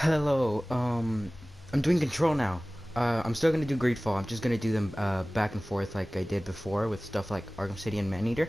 Hello, um, I'm doing control now. Uh, I'm still gonna do Greedfall. I'm just gonna do them uh, back and forth like I did before with stuff like Arkham City and Maneater.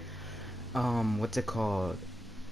Um, what's it called?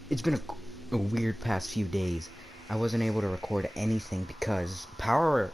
It's been a, a weird past few days. I wasn't able to record anything because power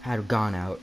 had gone out.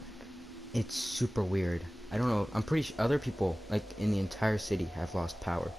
It's super weird. I don't know. I'm pretty sure other people, like in the entire city, have lost power.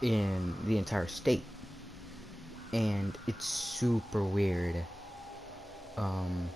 In the entire state and it's super weird. Um,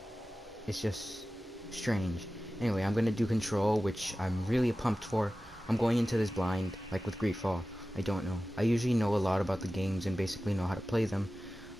it's just strange. Anyway, I'm gonna do Control, which I'm really pumped for. I'm going into this blind, like with Greedfall. I don't know. I usually know a lot about the games and basically know how to play them,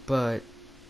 but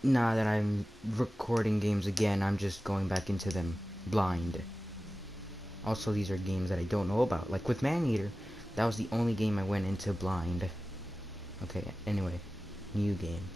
now that I'm recording games again, I'm just going back into them blind. Also, these are games that I don't know about. Like with Maneater, that was the only game I went into blind. Okay, anyway new game.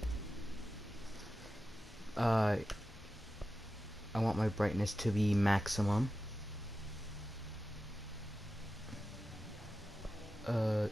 Uh, I want my brightness to be maximum. Uh,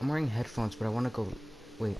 I'm wearing headphones, but I want to go, wait,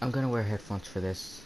I'm gonna wear headphones for this.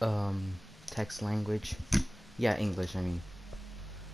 Um, text language, yeah, English, I mean.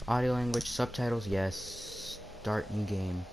Audio language, subtitles, yes. Start new game.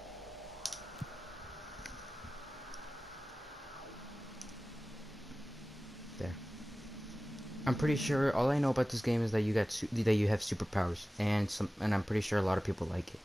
I'm pretty sure all I know about this game is that you got that you have superpowers, and some, and I'm pretty sure a lot of people like it.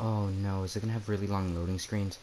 Oh no, is it gonna have really long loading screens?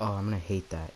Oh, I'm gonna hate that.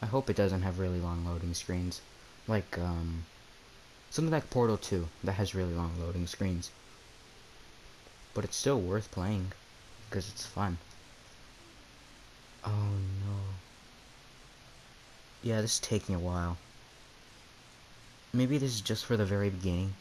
I hope it doesn't have really long loading screens, like um, something like Portal 2 that has really long loading screens. But it's still worth playing because it's fun. Oh no. Yeah, this is taking a while maybe this is just for the very beginning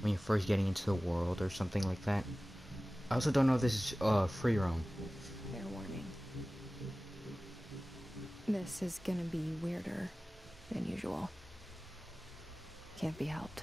when you're first getting into the world or something like that. I also don't know if this is uh, free roam. Fair warning. This is gonna be weirder than usual. Can't be helped.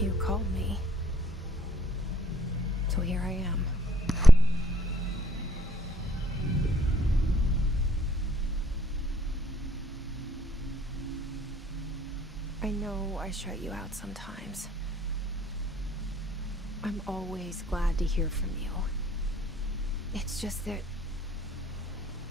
You called me. So here I am. I shut you out sometimes. I'm always glad to hear from you. It's just that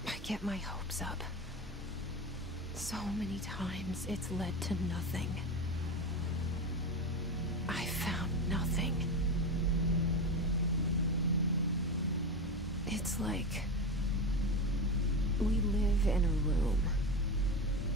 I get my hopes up. So many times it's led to nothing. I found nothing. It's like we live in a room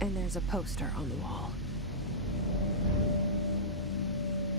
and there's a poster on the wall.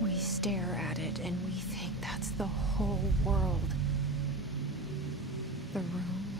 We stare at it and we think that's the whole world. The room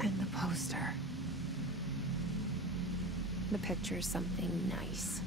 and the poster. The picture's something nice.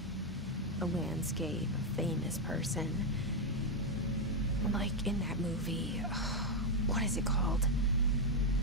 A landscape, a famous person. Like in that movie. What is it called?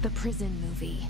The prison movie.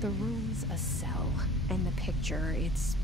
The room's a cell, and the picture, it's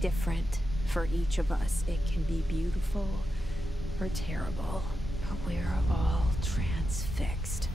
different for each of us. It can be beautiful or terrible, but we're all transfixed.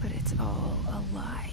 But it's all a lie.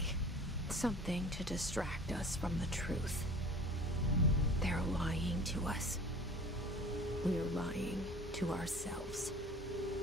Something to distract us from the truth. They're lying to us. We're lying to ourselves.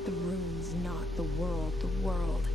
The room's not the world. The world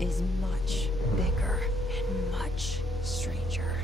is much bigger and much stranger.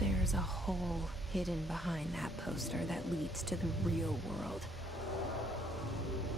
There's a hole hidden behind that poster that leads to the real world.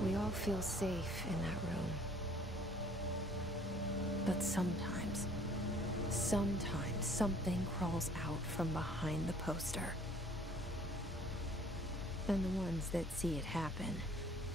We all feel safe in that room. But sometimes, sometimes something crawls out from behind the poster. And the ones that see it happen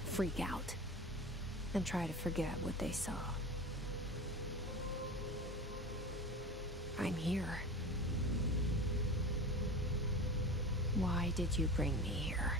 freak out and try to forget what they saw. I'm here. Why did you bring me here?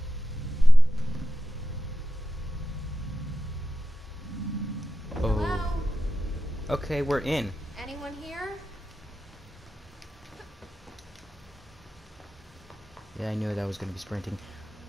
Oh. Hello? Okay, we're in. Anyone here? Yeah, I knew that was gonna be sprinting.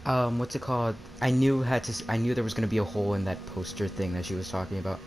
um, what's it called? I knew had to. s- I knew there was gonna be a hole in that poster thing that she was talking about.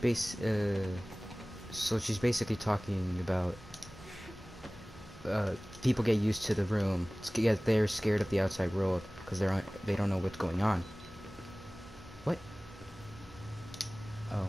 Base. Uh, so she's basically talking about. Uh, people get used to the room. Yeah, they're scared of the outside world because they're they don't know what's going on. What? Oh.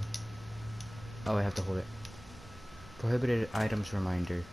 Oh, I have to hold it. Prohibited items reminder.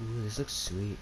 Ooh, this looks sweet.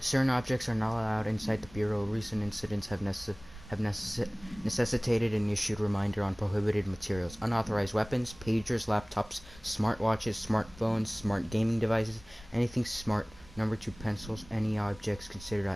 Certain objects are not allowed inside the bureau. Recent incidents have necess have necess necessitated an issued reminder on prohibited materials. Unauthorized weapons, pagers, laptops, smartwatches, smartphones, smart gaming devices, anything smart. Number two, pencils, any objects considered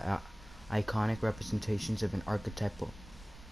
iconic representations of an archetypal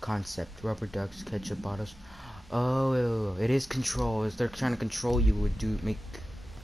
concept. Rubber ducks, ketchup bottles. Oh, it is control. Is they're trying to control you? Would do make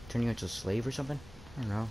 turn you into a slave or something? I don't know.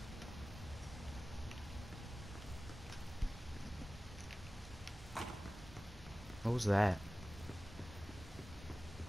What was that?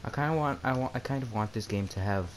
I kind of want I want I kind of want this game to have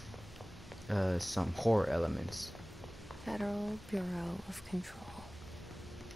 uh, some horror elements. Federal Bureau of Control.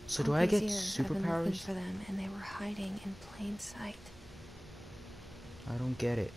So All do I get years I've been looking superpowers? for them, and they were hiding in plain sight. I don't get it.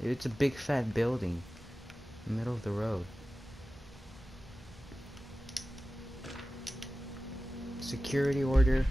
It's a big fat building, in the middle of the road. Security order.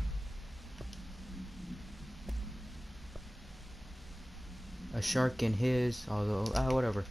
A shark in his, although ah whatever.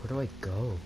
Where do I go?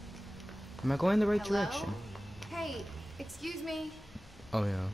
Am I going the right Hello? direction? Hey, excuse me. Oh yeah.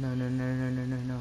No no no no no no no.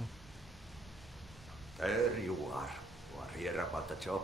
There you are. You are here about the job.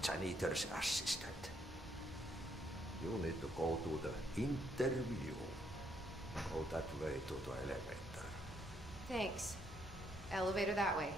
Janitor's assistant. You need to go to the interview. Go that way to the elevator. Thanks. Elevator that way.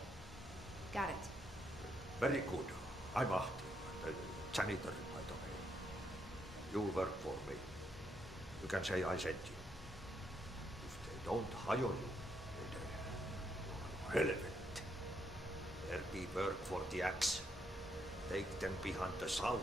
Got it. Very good. I'm Ahti, the janitor, by the way. You work for me. You can say I sent you. If they don't hire you, then you're relevant. There be work for the axe. Take them behind the sauna.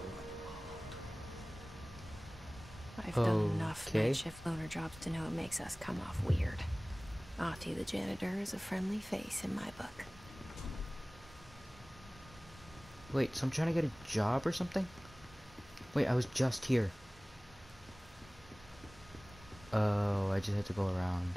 I've done enough Okay. night shift loner jobs to know it makes us come off weird. Ahti the janitor is a friendly face in my book. Wait, so I'm trying to get a job or something? Wait, I was just here. Oh, I just had to go around.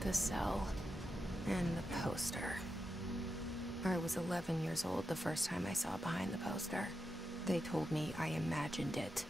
The cell and the poster. I was 11 years old the first time I saw behind the poster. They told me I imagined it.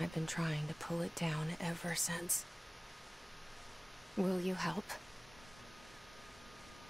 I've been trying to pull it down ever since. Will you help?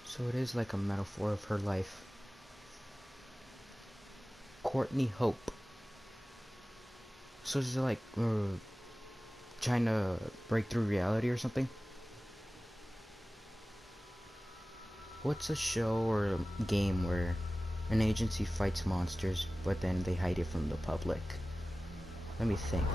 So it is like a metaphor of her life. Courtney Hope. So is it like uh, trying to break through reality or something? What's a show or a game where an agency fights monsters, but then they hide it from the public? Let me think.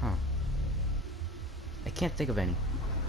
Huh. I can't think of any.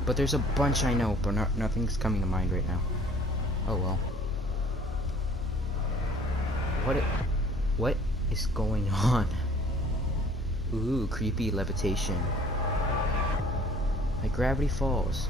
But there's a bunch I know, but not, nothing's coming to mind right now. Oh well. What? what is going on? Ooh, creepy levitation. Like Gravity Falls.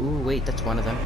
Ooh, wait, that's one of them.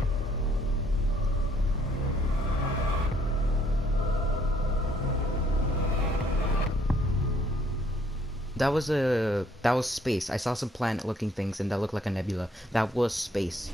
That was a that was space. I saw some planet-looking things, and that looked like a nebula. That was space.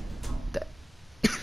That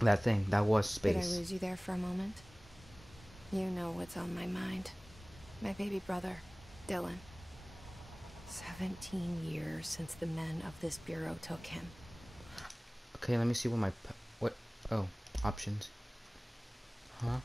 that thing. That was space. Did I lose you there for a moment? You know what's on my mind. My baby brother, Dylan. 17 years since the men of this bureau took him. Okay, let me see what my what. Oh, options. Huh?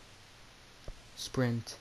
Sprint.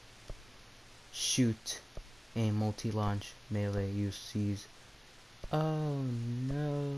Shoot. Aim, multi-launch, melee, use C's. Oh no.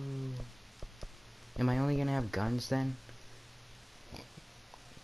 Am I only gonna have guns then?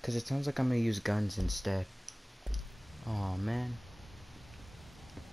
Cause it sounds like I'm gonna use guns instead. Oh man.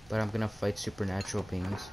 But I'm gonna fight supernatural beings.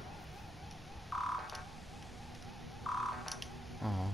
Oh.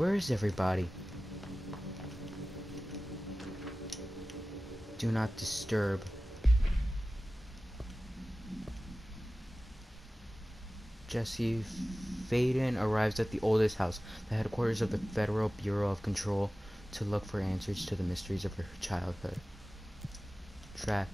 Where is everybody? Do not disturb. Jesse Faden arrives at the oldest house, the headquarters of the Federal Bureau of Control, to look for answers to the mysteries of her childhood. Track.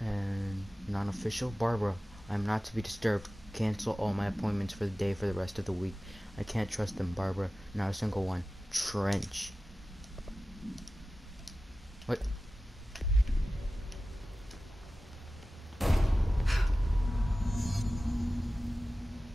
And non-official Barbara. I'm not to be disturbed. Cancel all my appointments for the day for the rest of the week. I can't trust them, Barbara. Not a single one. Trench. What?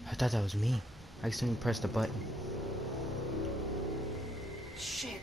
I thought that was me. I accidentally pressed the button. Shit.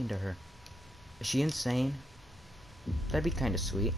Talking to her? Is she insane? That'd be kind of sweet.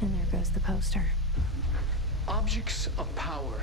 And there goes the poster. Objects of power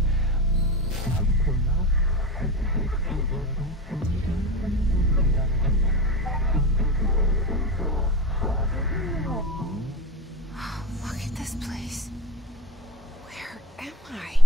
Am I?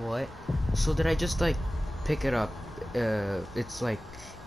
What? So did I just like pick it up? Uh, it's like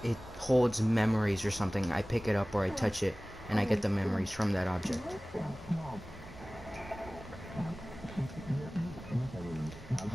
it holds memories or something. I pick it up or I touch it, and I get the memories from that object.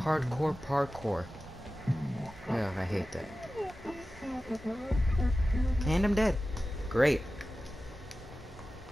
Hardcore parkour. Ugh, I hate that. And I'm dead. Great.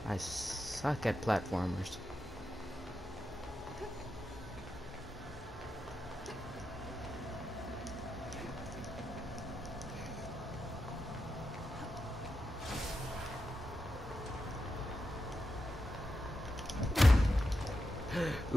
I suck at platformers.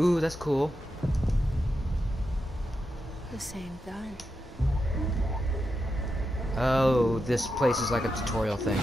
Ooh, that's cool. The same gun. Oh, this place is like a tutorial thing.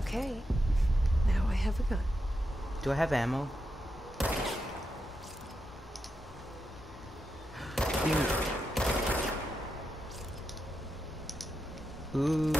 Okay. Now I have a gun. Do I have ammo? Ooh.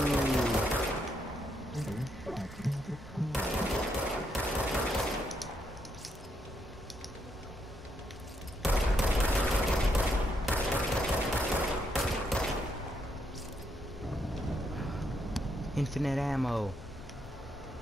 Infinite ammo.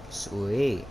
Sweet.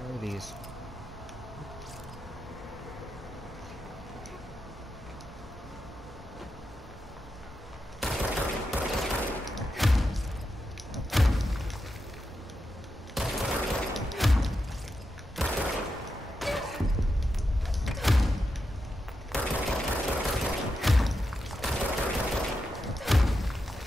Where are these?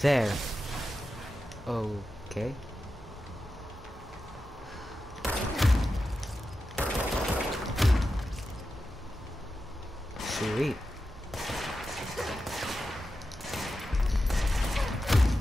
There. Okay. Sweet.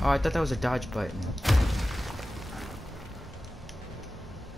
Oh, I thought that was a dodge button.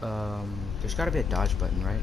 Um, there's gotta be a dodge button, right?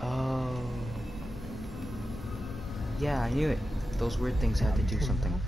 Oh. Yeah, I knew it. Those weird things had to do something.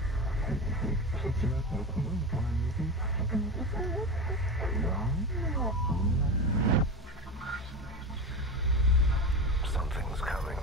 Something's coming.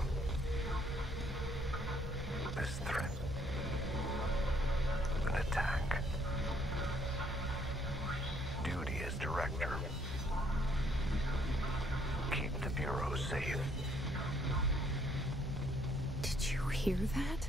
This threat. An attack. Duty as director. Keep the Bureau safe. Did you hear that?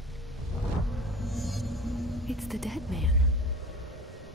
It's the dead man.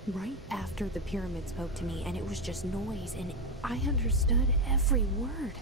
Right after the pyramid spoke to me, and it was just noise, and I understood every word.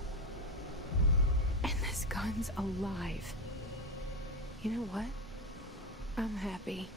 And this gun's alive. You know what? I'm happy.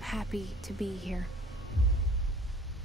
Happy to be here.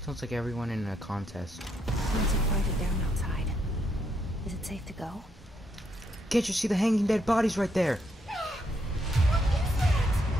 Sounds like everyone in a contest. Once you fight it down outside, is it safe to go? Can't you see the hanging dead bodies right there?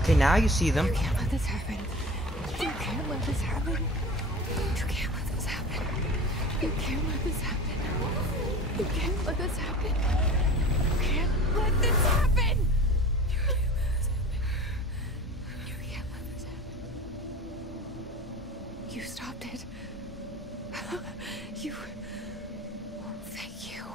Okay, now you see them. You can't let this happen. You can't let this happen. You can't let this happen. You can't let this happen. You can't let this happen.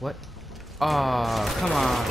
What? Oh, come on.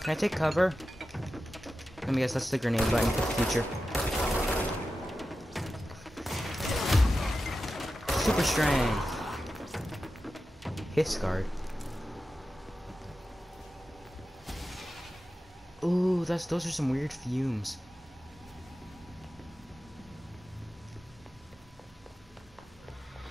Can I take cover? Let me guess, that's the grenade button for the future. Super strength. Hiss guard. Ooh, that's those are some weird fumes.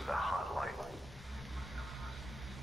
The hotline.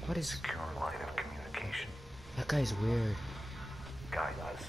What is Secure line of communication. that guy's weird. Guide us.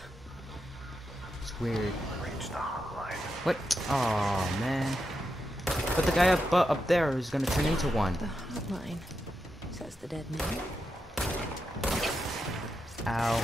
It's weird. Reach the hotline. What? Oh man. But the guy up uh, up there is gonna turn into one. The hotline, says the dead man. Ow.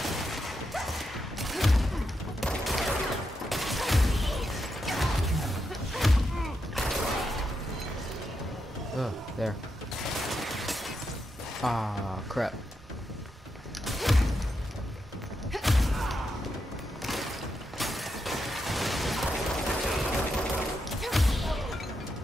Ugh, there. Ah, crap.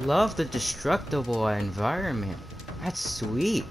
Love the destructible environment. That's sweet.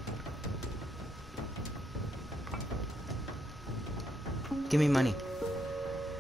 Give me money.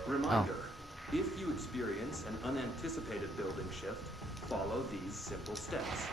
Reminder, oh. if you experience an unanticipated building shift, follow these simple steps.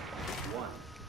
1.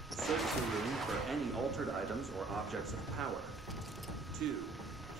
Search the room for any altered items or objects of power. 2.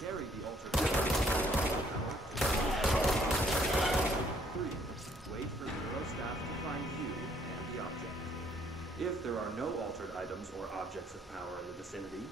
Carry the altered items or power. 3. Wait for Bureau staff to find you the object. If there are no altered items or objects of power in the vicinity,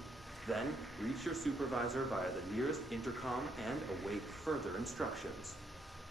then reach your supervisor via the nearest intercom and await further instructions.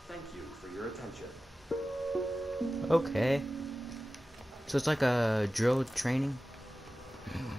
Thank you for your attention. Okay. So it's like a drill training.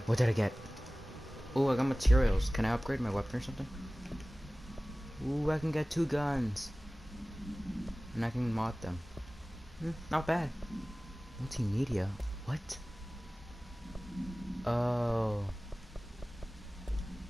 What did I get? Oh, I got materials. Can I upgrade my weapon or something? Ooh, I can get two guns. And I can mod them. Hmm, not bad. Multimedia. What? Oh.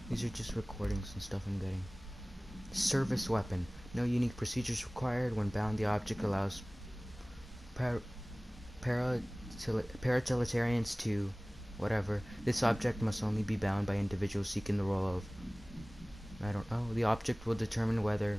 These are just recordings and stuff I'm getting. Service weapon. No unique procedures required. When bound, the object allows par to whatever. This object must only be bound by individuals seeking the role of I don't know. The object will determine whether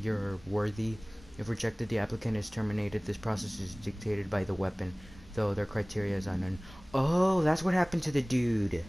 you're worthy. If rejected, the applicant is terminated. This process is dictated by the weapon, though their criteria is unknown. Oh, that's what happened to the dude.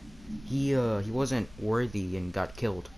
He uh he wasn't worthy and got killed.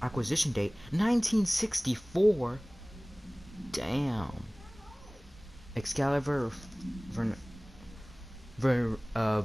Acquisition date 1964. Damn. Excalibur Vern, Ver, uh.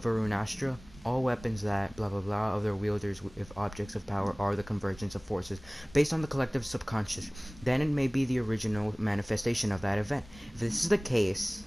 All weapons that blah blah blah of their wielders if objects of power are the convergence of forces based on the collective subconscious. Then it may be the original manifestation of that event. If this is the case,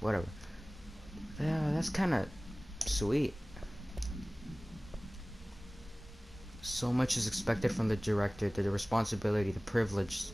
whatever. Yeah, that's kind of sweet. So much is expected from the director, the responsibility, the privilege.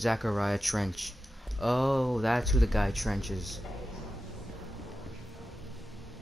Zachariah Trench. Oh, that's who the guy Trench is.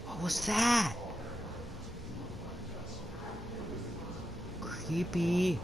What was that? Teepee.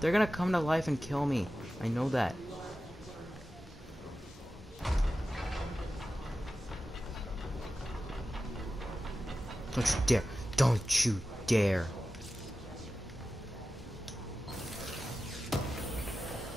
They're gonna come to life and kill me. I know that. Don't you dare. Don't you dare.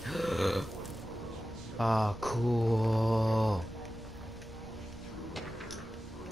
Ah, oh, cool.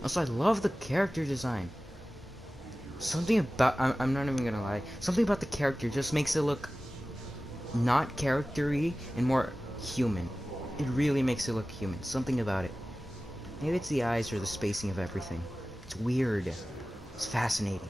Also, I love the character design. Something about I'm, I'm not even gonna lie. Something about the character just makes it look not charactery and more human. It really makes it look human. Something about it. Maybe it's the eyes or the spacing of everything. It's weird. It's fascinating.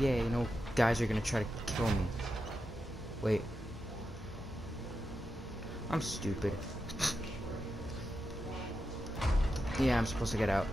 Yeah, you know, guys are gonna try to kill me. Wait. I'm stupid. Yeah, I'm supposed to get out.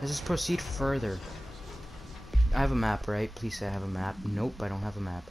Let's just proceed further. I have a map, right? Please say I have a map. Nope, I don't have a map.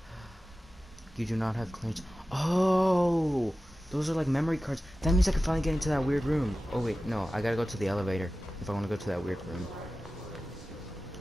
You do not have clearance. Oh! Those are like memory cards. That means I can finally get into that weird room. Oh wait, no. I gotta go to the elevator if I want to go to that weird room.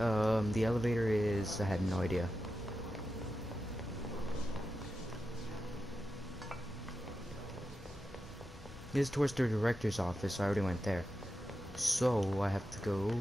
Um, the elevator is... I had no idea. This is towards the director's office. I already went there. So, I have to go...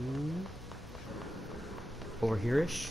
Over here-ish?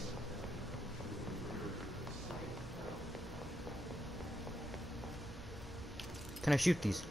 Can I shoot these?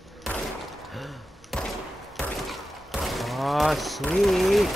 oh, sweet!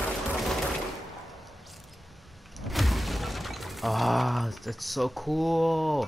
Ah, oh, that's so cool.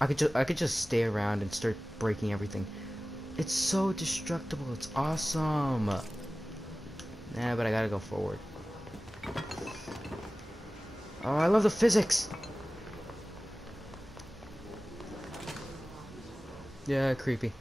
I could just I could just stay around and start breaking everything. It's so destructible. It's awesome. Nah, but I gotta go forward. Oh, I love the physics. Yeah, creepy.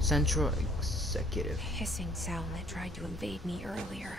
Central Executive. Hissing sound that tried to invade me earlier.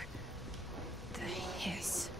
The hiss.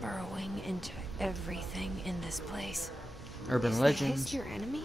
Burrowing into everything in this place. Urban Is legends. The hiss your enemy?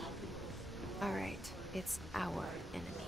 Alright, it's our enemy.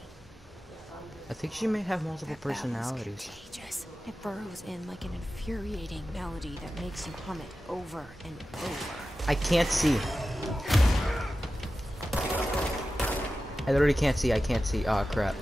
I think she may have multiple That personalities. contagious. It burrows in like an infuriating melody that makes you hum it over and over. I can't see. I literally can't see. I can't see. Oh crap.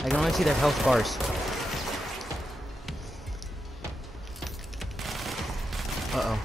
I can only see their health bars. Uh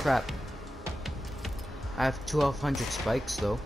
Crap. I have 1200 spikes though.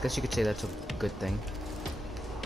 Guess you could say that's a good thing.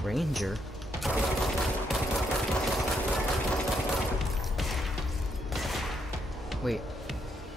Ranger? Wait.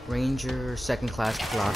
Ranger, second class block.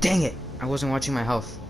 Dang it! I wasn't watching my health.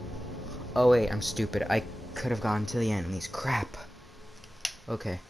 Oh wait, I'm stupid. I could have gone to the enemies. Crap. Okay.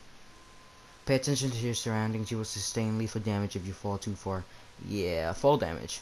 Pay attention to your surroundings. You will sustain lethal damage if you fall too far. Yeah, fall damage.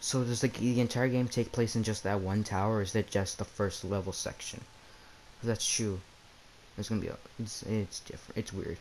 So does the, the entire game take place in just that one tower, or is that just the first level section? That's true, it's gonna be a, it's it's different. It's weird.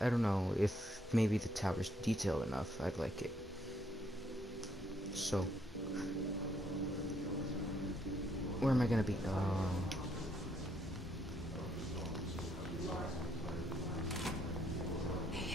I don't know if maybe the tower's detailed enough. I'd like it. So, where am I gonna be? Oh.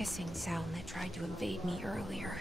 Hissing sound that tried to invade me earlier.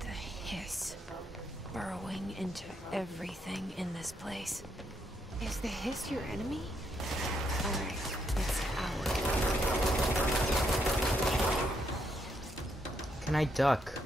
The hiss. Burrowing into everything in this place. Is the hiss your enemy? Alright, it's our Can I duck?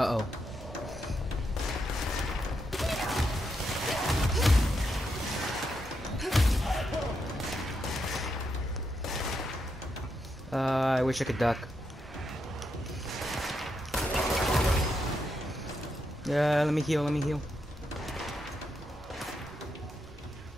Uh-oh. Uh, I wish I could duck. Yeah, let me heal, let me heal.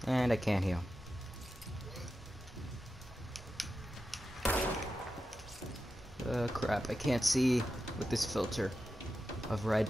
And I can't heal. Uh, crap, I can't see with this filter of red.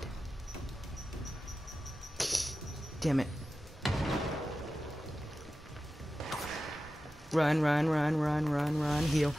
Damn it. Run, run, run, run, run, run, heal.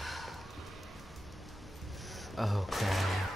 Oh crap.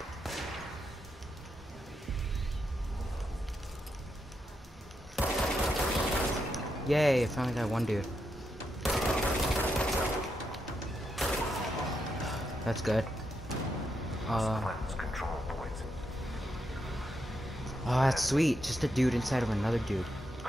Yay, I finally got one dude. That's good. Uh. Oh, that's sweet. Just a dude inside of another dude.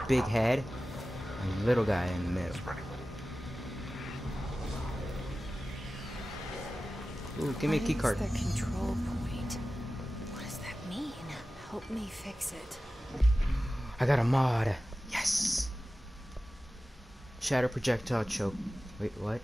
Big head, and little guy in the middle. Ooh, give me a What key card. the control point? What does that mean? Help me fix it. I got a mod. Yes. Shatter projectile choke. Wait, what?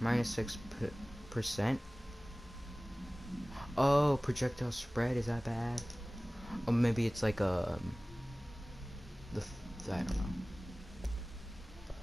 Minus six percent. Oh, projectile spread. Is that bad? Or maybe it's like a. Um, the I don't know.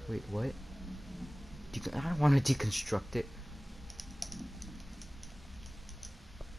Wait, what? Decon- I don't want to deconstruct it.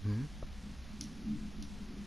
Hmm.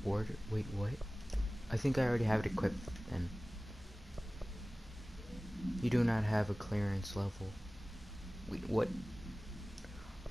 Order. Wait, what? I think I already have it equipped then. You do not have a clearance level. Wait, what?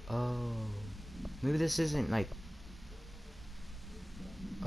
Oh. Maybe this isn't like.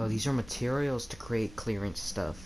Oh, these are materials to create clearance stuff.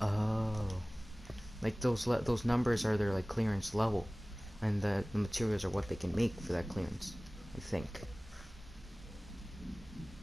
Oh. Like those those numbers are their like clearance level. And the, the materials are what they can make for that clearance. I think.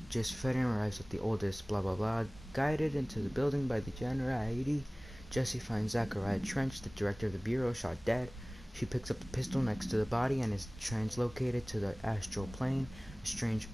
Jesse Faden arrives at the oldest, blah blah blah, guided into the building by the Generality. Jesse finds Zachariah Trench, the director of the bureau, shot dead. She picks up the pistol next to the body and is translocated to the astral plane. A strange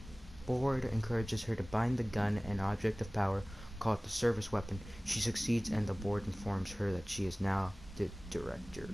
board encourages her to bind the gun, an object of power, called the service weapon. She succeeds, and the board informs her that she is now the director.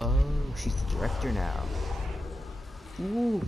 Oh, she's the director now. Ooh.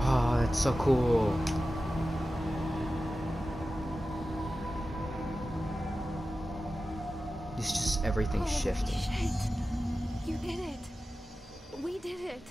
Oh, that's so cool. It's just everything Holy oh, shifting. shit. You did it. We did it.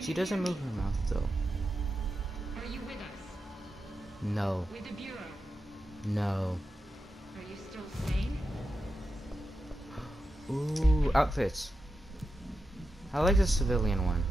She doesn't move her mouth though. Are you with us? No, With the Bureau? no. Are you still sane? Ooh, outfits. I like the civilian one.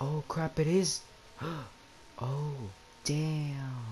Oh crap, it is. oh, damn.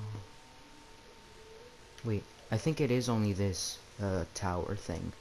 Wait, I think it is only this uh, tower thing.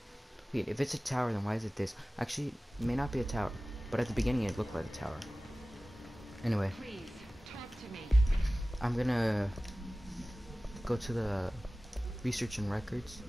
Wait, if it's a tower, then why is it this? Actually, it may not be a tower, but at the beginning it looked like a tower. Anyway, Please, talk to me. I'm gonna go to the research and records.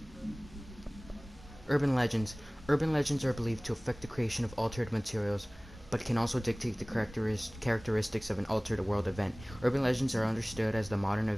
Urban legends. Urban legends are believed to affect the creation of altered materials, but can also dictate the characteris- characteristics of an altered world event. Urban legends are understood as the modern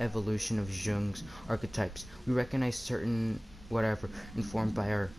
evolution of Jung's archetypes. We recognize certain whatever informed by our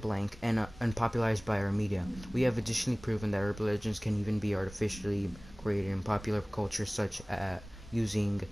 blank and, uh, and popularized by our media. We have additionally proven that urban legends can even be artificially created in popular culture, such as using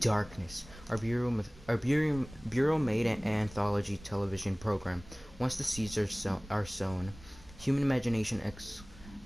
darkness. Our bureau, our bureau, bureau made an anthology television program. Once the seeds are, sow- are sown, human imagination ex-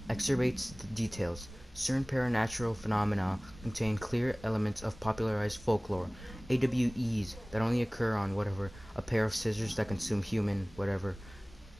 exacerbates the details. Certain paranatural phenomena contain clear elements of popularized folklore. AWEs that only occur on whatever a pair of scissors that consume human whatever.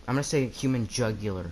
I'm gonna say human jugular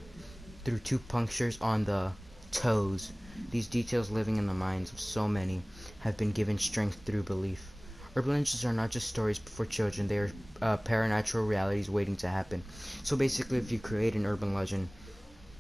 through two punctures on the toes. These details living in the minds of so many have been given strength through belief. Urban legends are not just stories for children, they are uh, paranatural realities waiting to happen. So basically, if you create an urban legend,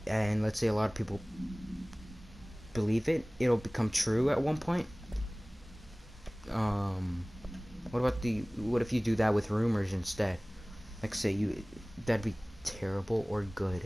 and let's say a lot of people believe it, it'll become true at one point. Um, what about the, what if you do that with rumors instead? Like say you, that'd be terrible or good.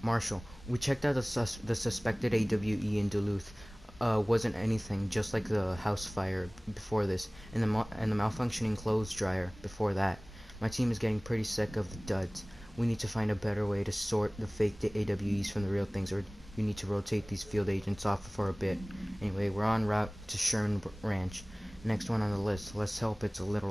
Marshall, we checked out the, sus- the suspected AWE in Duluth. Uh, wasn't anything, just like the house fire before this, and the and the malfunctioning clothes dryer before that. My team is getting pretty sick of the duds. We need to find a better way to sort the fake AWEs from the real things, or you need to rotate these field agents off for a bit. Anyway, we're on route to Sherman Ranch. Next one on the list. Let's hope it's a little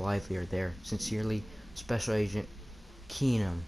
livelier there. Sincerely, Special Agent Keenum.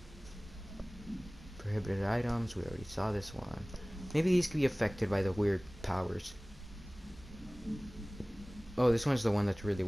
Prohibited items. We already saw this one. Maybe these could be affected by the weird powers. Oh, this one's the one that's really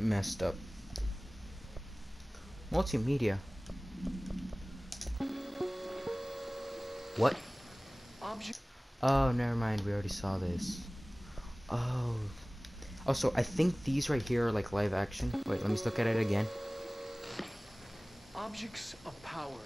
messed up. Multimedia. What? Object. Oh, never mind. We already saw this. Oh. oh also, I think these right here are like live action. Wait, let me look at it again. Objects of power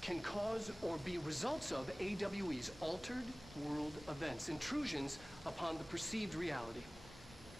can cause or be results of AWE's altered world events, intrusions upon the perceived reality.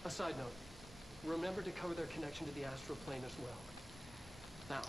A side note, remember to cover their connection to the astral plane as well. Now,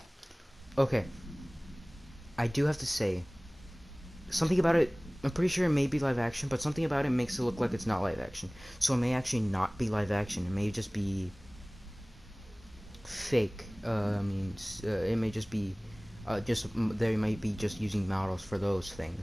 Okay. I do have to say, something about it, I'm pretty sure it may be live action, but something about it makes it look like it's not live action. So it may actually not be live action. It may just be fake. Uh, I mean, uh, it may just be, uh, just, they might be just using models for those things.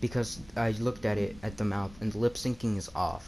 Because I looked at it, at the mouth, and the lip syncing is off.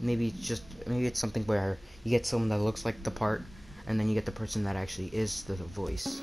Maybe it's just, maybe it's something where you get someone that looks like the part, and then you get the person that actually is the voice.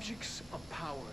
objects of power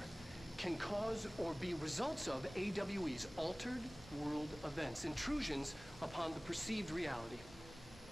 can cause or be results of AWE's altered world events, intrusions upon the perceived reality.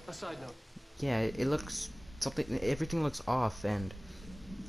A side note, Yeah, it, looks something. Everything looks off, and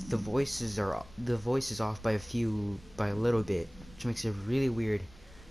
the voices are the voice is off by a few, by a little bit, which makes it really weird.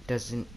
Doesn't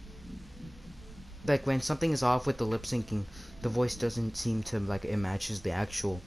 like when something is off with the lip syncing, the voice doesn't seem to like it matches the actual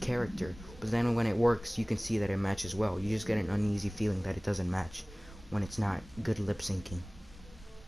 character. Then when it works, you can see that it matches well. You just get an uneasy feeling that it doesn't match when it's not good lip syncing.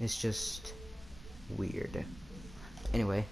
It's just weird. Anyway,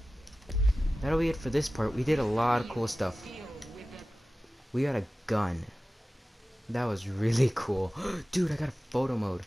that'll be it for this part. We did a lot of cool stuff. We got a gun. That was really cool. Dude, I got a photo mode.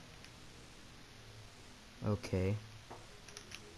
Okay.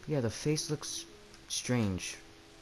Yeah, the face looks strange.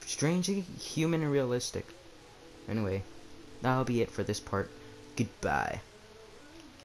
Strangely human and realistic. Anyway, that'll be it for this part. Goodbye.